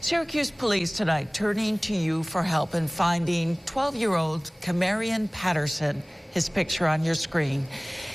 Syracuse police tonight turning to you for help in finding 12-year-old Camarion Patterson, his picture on your screen.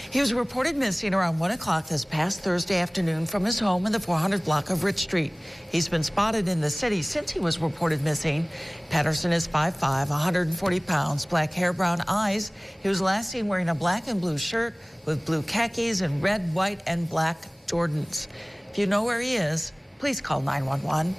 He was reported missing around 1 o'clock this past Thursday afternoon from his home in the 400 block of Rich Street. He's been spotted in the city since he was reported missing. Patterson is 5'5", 140 pounds, black hair, brown eyes. He was last seen wearing a black and blue shirt with blue khakis and red, white, and black Jordans. If you know where he is, please call 911.